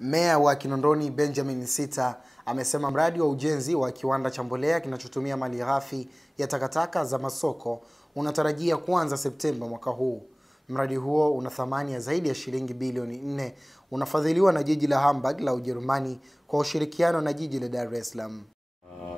Meya wa Kinondoni Benjamin Sita amesema mradi wa ujenzi wa kiwanda cha mbolea kinachotumia mali ghafi ya takataka za masoko unatarajia kuanza Septemba mwaka huu. Mradi huo una thamani ya zaidi ya shilingi bilioni nne, unafadhiliwa na jiji la Hamburg la Ujerumani kwa ushirikiano na jiji la Dar es Salaam. Uh,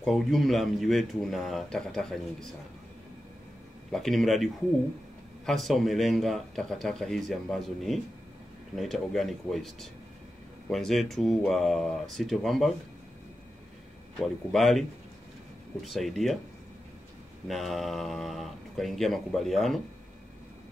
kwa ujumla mji wetu una takataka nyingi sana, lakini mradi huu hasa umelenga takataka hizi ambazo ni tunaita organic waste. Wenzetu wa City of Hamburg walikubali kutusaidia na tukaingia makubaliano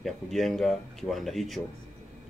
ya kujenga kiwanda hicho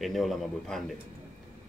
eneo la Mabwepande.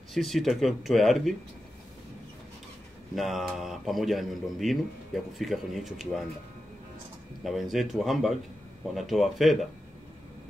Sisi tutakiwa kutoa ardhi na pamoja na miundombinu ya kufika kwenye hicho kiwanda, na wenzetu wa Hamburg wanatoa fedha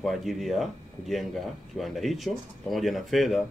kwa ajili ya kujenga kiwanda hicho pamoja na fedha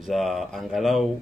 za angalau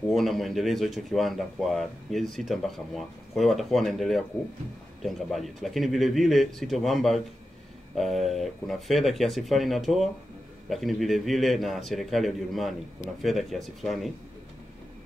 kuona mwendelezo hicho kiwanda kwa miezi sita mpaka mwaka. Kwa hiyo watakuwa wanaendelea kutenga budget, lakini vile vile City of Hamburg uh, kuna fedha kiasi fulani inatoa, lakini vile vile na serikali ya Ujerumani kuna fedha kiasi fulani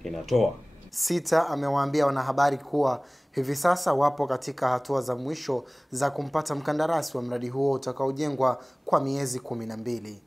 inatoa. Sita amewaambia wanahabari kuwa hivi sasa wapo katika hatua za mwisho za kumpata mkandarasi wa mradi huo utakaojengwa kwa miezi kumi na mbili.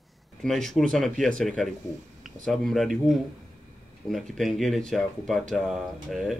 Tunaishukuru sana pia serikali kuu kwa sababu mradi huu una kipengele cha kupata eh,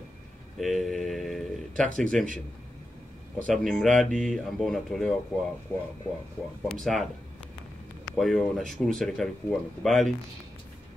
eh, tax exemption kwa sababu ni mradi ambao unatolewa kwa kwa kwa kwa, kwa msaada. Kwa hiyo nashukuru serikali kuu amekubali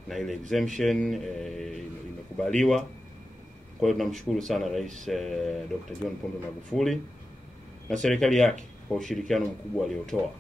na ile exemption eh, imekubaliwa. Kwa hiyo tunamshukuru sana Rais eh, Dr. John Pombe Magufuli na serikali yake kwa ushirikiano mkubwa aliotoa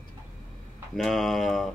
na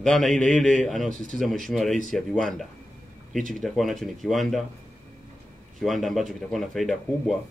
dhana ile ile anayosisitiza Mheshimiwa Rais ya viwanda. Hichi kitakuwa nacho ni kiwanda, kiwanda ambacho kitakuwa na faida kubwa,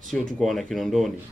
sio tu kwa Wanakinondoni,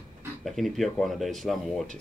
lakini pia kwa wana Salaam wote.